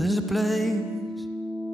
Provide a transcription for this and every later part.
There's a place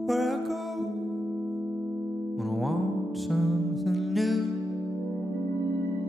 where I go when I want something new.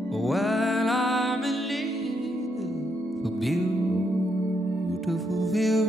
While I'm in need of a beautiful view,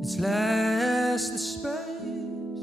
it's less the space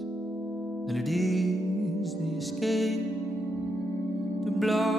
than it is the escape to blow.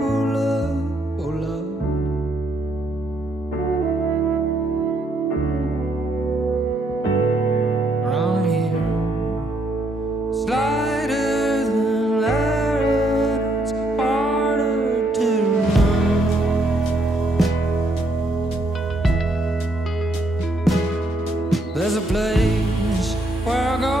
is a place where I go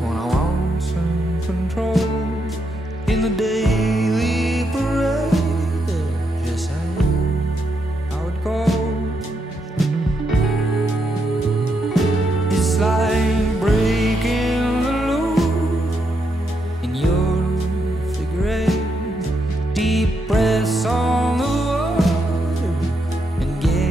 when I want some control in the day.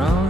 around.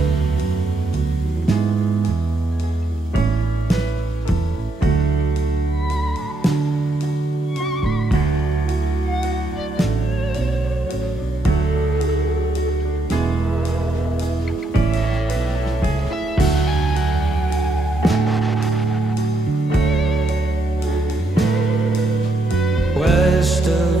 just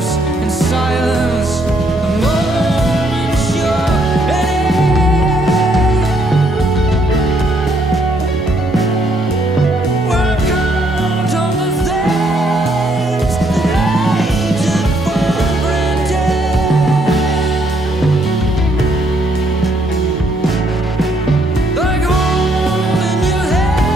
lives in silence.